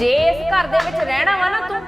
ਜੇ ਇਸ ਘਰ ਦੇ ਵਿੱਚ ਰਹਿਣਾ ਵਾ ਨਾ ਤੂੰ,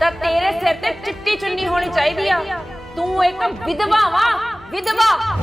ਤਾਂ ਤੇਰੇ ਸਿਰ ਤੇ ਚਿੱਟੀ ਚੁੰਨੀ ਹੋਣੀ ਚਾਹੀਦੀ ਆ। ਤੂੰ ਇੱਕ ਵਿਧਵਾ ਵਾ, ਵਿਧਵਾ।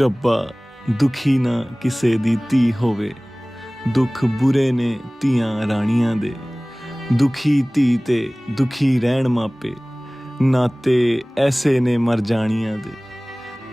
ਰੱਬਾ, ਦੁਖੀ ਨਾ ਕਿਸੇ ਦੀ ਧੀ ਹੋਵੇ। ਦੁੱਖ ਬੁਰੇ ਨੇ ਧੀਆਂ ਰਾਣੀਆਂ ਦੇ। ਦੁਖੀ ਧੀ ਤੇ ਦੁਖੀ ਰਹਿਣ ਮਾਪੇ। ਨਾਤੇ ਐਸੇ ਨੇ ਮਰ ਜਾਣੀਆਂ ਦੇ।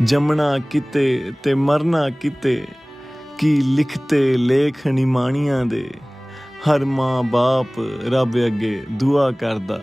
ਜੰਮਣਾ ਕਿਤੇ ਤੇ ਮਰਨਾ ਕਿਤੇ, ਕੀ ਲਿਖਤੇ ਲੇਖ ਨਿਮਾਣੀਆਂ ਦੇ, ਹਰ ਮਾਂ ਬਾਪ ਰੱਬ ਅੱਗੇ ਦੁਆ ਕਰਦਾ,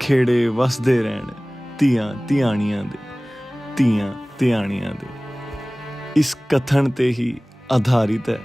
ਖੇੜੇ ਵਸਦੇ ਰਹਿਣ ਧੀਆਂ ਧਿਆਣੀਆਂ ਦੇ, ਧੀਆਂ ਧਿਆਣੀਆਂ ਦੇ। ਇਸ ਕਥਨ ਤੇ ਹੀ ਆਧਾਰਿਤ ਹੈ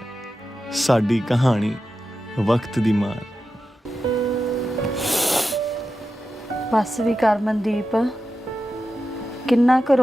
ਸਾਡੀ ਕਹਾਣੀ ਵਕਤ ਦੀ ਮਾਰ। ਬਸ ਵੀ ਕਰ ਮਨਦੀਪ, ਕਿੰਨਾ ਕੁ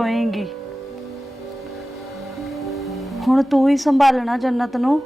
ਹੁਣ ਤੂੰ ਹੀ ਸੰਭਾਲਣਾ ਜੰਨਤ ਨੂੰ।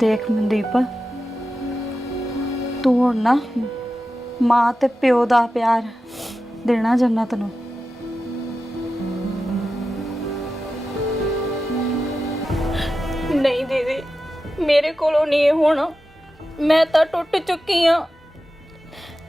ਦੇਖ ਮਨਦੀਪ, ਤੂੰ ਹੁਣ ਨਾ ਮਾਂ ਤੇ ਪਿਓ ਦਾ ਪਿਆਰ ਦੇਣਾ ਜੰਨਤ ਨੂੰ। ਨਹੀਂ ਦੀਦੀ, ਮੇਰੇ ਕੋਲੋਂ ਨਹੀਂ ਇਹ ਹੋਣਾ। ਮੈਂ ਤਾਂ ਟੁੱਟ ਚੁੱਕੀ ਆ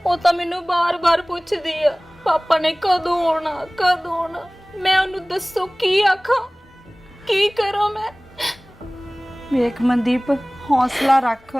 ਉਹ ਤਾਂ ਮੈਨੂੰ ਬਾਰ-ਬਾਰ ਪੁੱਛਦੀ ਆ, ਪਾਪਾ ਨੇ ਕਦੋਂ ਆਉਣਾ ਕਦੋਂ ਆਉਣਾ। ਮੈਂ ਉਹਨੂੰ ਦੱਸੋ ਕੀ ਆਖਾਂ? ਕੀ ਕਰਾਂ ਮੈਂ? ਵੇਖ ਮਨਦੀਪ, ਹੌਸਲਾ ਰੱਖ।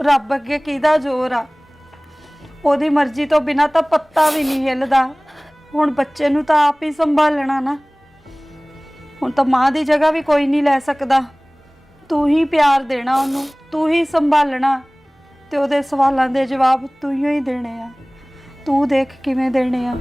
ਰੱਬ ਅੱਗੇ ਕਿਹਦਾ ਜ਼ੋਰ ਆ? ਉਹਦੀ ਮਰਜ਼ੀ ਤੋਂ ਬਿਨਾ ਤਾਂ ਪੱਤਾ ਵੀ ਨਹੀਂ ਹਿੱਲਦਾ। ਹੁਣ ਬੱਚੇ ਨੂੰ ਤਾਂ ਆਪ ਹੀ ਸੰਭਾਲਣਾ ਨਾ। ਹੁਣ ਤਾਂ ਮਾਂ ਦੀ ਜਗ੍ਹਾ ਵੀ ਕੋਈ ਨਹੀਂ ਲੈ ਸਕਦਾ। ਤੂੰ ਹੀ ਪਿਆਰ ਦੇਣਾ ਉਹਨੂੰ, ਤੂੰ ਹੀ ਸੰਭਾਲਣਾ। ਤੇ ਉਹਦੇ ਸਵਾਲਾਂ ਦੇ ਜਵਾਬ ਤੂੰ ਹੀ ਦੇਣੇ ਆ। ਤੂੰ ਦੇਖ ਕਿਵੇਂ ਦੇਣੇ ਆ।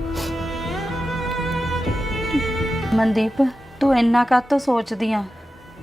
ਮਨਦੀਪ ਤੂੰ ਇੰਨਾ ਕਾਹਤੋਂ ਸੋਚਦੀ ਆ?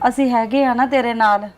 ਅਸੀਂ ਹੈਗੇ ਆ ਨਾ ਤੇਰੇ ਨਾਲ।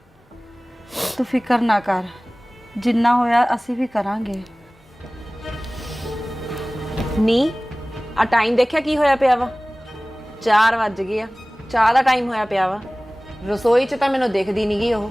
ਤੂੰ ਫਿਕਰ ਨਾ ਕਰ। ਜਿੰਨਾ ਹੋਇਆ ਅਸੀਂ ਵੀ ਕਰਾਂਗੇ। ਨੀ ਆ ਟਾਈਮ ਦੇਖਿਆ ਕੀ ਹੋਇਆ ਪਿਆ ਵਾ? 4 ਵੱਜ ਗਏ ਆ। ਚਾਹ ਦਾ ਟਾਈਮ ਹੋਇਆ ਪਿਆ ਵਾ। ਰਸੋਈ 'ਚ ਤਾਂ ਮੈਨੂੰ ਦਿਖਦੀ ਨੀ ਗਈ ਉਹ।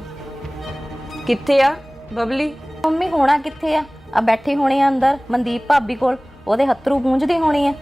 ਕਿੱਥੇ ਆ ਬਬਲੀ? ਮੰਮੀ ਹੋਣਾ ਕਿੱਥੇ ਆ? ਆ ਬੈਠੀ ਹੋਣੀ ਆ ਅੰਦਰ। ਮਨਦੀਪ ਭਾਬੀ ਕੋਲ। ਉਹਦੇ ਹੱਥਰੂ ਗੂੰਜਦੀ ਹੋਣੀ ਆ।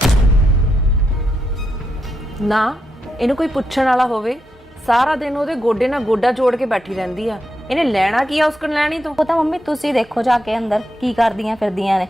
ਨਾ ਇਹਨੂੰ ਕੋਈ ਪੁੱਛਣ ਵਾਲਾ ਹੋਵੇ। ਸਾਰਾ ਦਿਨ ਉਹਦੇ ਗੋਡੇ ਨਾਲ ਗੋਡਾ ਜੋੜ ਕੇ ਬੈਠੀ ਰਹਿੰਦੀ ਆ। ਇਹਨੇ ਲੈਣਾ ਕੀ ਆ ਉਸ ਕੋਲ ਲੈਣੀ ਤੋਂ? ਉਹ ਤਾਂ ਮੰਮੀ ਤੁਸੀਂ ਦੇਖੋ ਜਾ ਕੇ ਅੰਦਰ ਕੀ ਕਰਦੀਆਂ ਫਿਰਦੀਆਂ ਨੇ।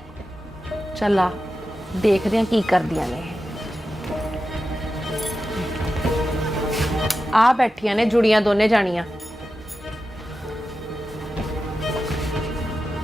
ਚੱਲ ਆ ਦੇਖਦੇ ਆ ਕੀ ਕਰਦੀਆਂ ਨੇ। ਆ ਬੈਠੀਆਂ ਨੇ ਜੁੜੀਆਂ ਦੋਨੇ ਜਾਣੀਆਂ।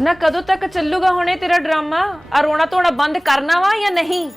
ਨਾ ਕਦੋਂ ਤੱਕ ਚੱਲੂਗਾ ਹੁਣੇ ਤੇਰਾ ਡਰਾਮਾ? ਆ ਰੋਣਾ ਧੋਣਾ ਬੰਦ ਕਰਨਾ ਵਾ ਜਾਂ ਨਹੀਂ?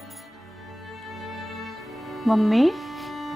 ਮੰਮੀ,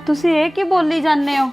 ਤੁਸੀਂ ਇਹ ਕੀ ਬੋਲੀ ਜਾਂਦੇ ਹੋ?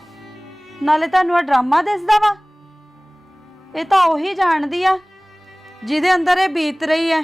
ਨਾਲੇ ਤੁਹਾਨੂੰ ਆ ਡਰਾਮਾ ਦਿਸਦਾ ਵਾ? ਇਹ ਤਾਂ ਉਹੀ ਜਾਣਦੀ ਆ, ਜਿਹਦੇ ਅੰਦਰ ਇਹ ਬੀਤ ਰਹੀ ਹੈ।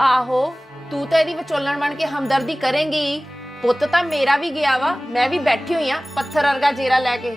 ਆਹੋ, ਤੂੰ ਤਾਂ ਇਹਦੀ ਵਿਚੋਲਣ ਬਣ ਕੇ ਹਮਦਰਦੀ ਕਰੇਂਗੀ। ਪੁੱਤ ਤਾਂ ਮੇਰਾ ਵੀ ਗਿਆ ਵਾ, ਮੈਂ ਵੀ ਬੈਠੀ ਹੋਈ ਆ, ਪੱਥਰ ਵਰਗਾ ਜੇਰਾ ਲੈ ਕੇ।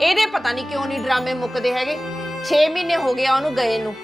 ਇਹਦੇ ਪਤਾ ਨਹੀਂ ਕਿਉਂ ਨਹੀਂ ਡਰਾਮੇ ਮੁੱਕਦੇ ਹੈਗੇ। 6 ਮਹੀਨੇ ਹੋ ਗਏ ਆ ਉਹਨੂੰ ਗਏ ਨੂੰ।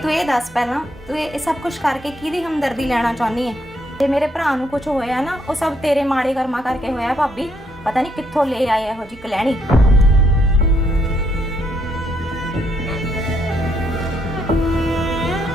ਵੀ ਤੂੰ ਇਹ ਦੱਸ ਪਹਿਲਾਂ, ਤੂੰ ਇਹ ਇਹ ਸਭ ਕੁਝ ਕਰਕੇ ਕਿਹਦੀ ਹਮਦਰਦੀ ਲੈਣਾ ਚਾਹੁੰਦੀ ਹੈ? ਜੇ ਮੇਰੇ ਭਰਾ ਨੂੰ ਕੁਝ ਹੋਇਆ ਨਾ, ਉਹ ਸਭ ਤੇਰੇ ਮਾੜੇ ਕਰਮਾਂ ਕਰਕੇ ਹੋਇਆ ਭਾਬੀ। ਪਤਾ ਨਹੀਂ ਕਿੱਥੋਂ ਲੈ ਆਏ ਇਹੋ ਜੀ ਕਲੈਣੀ।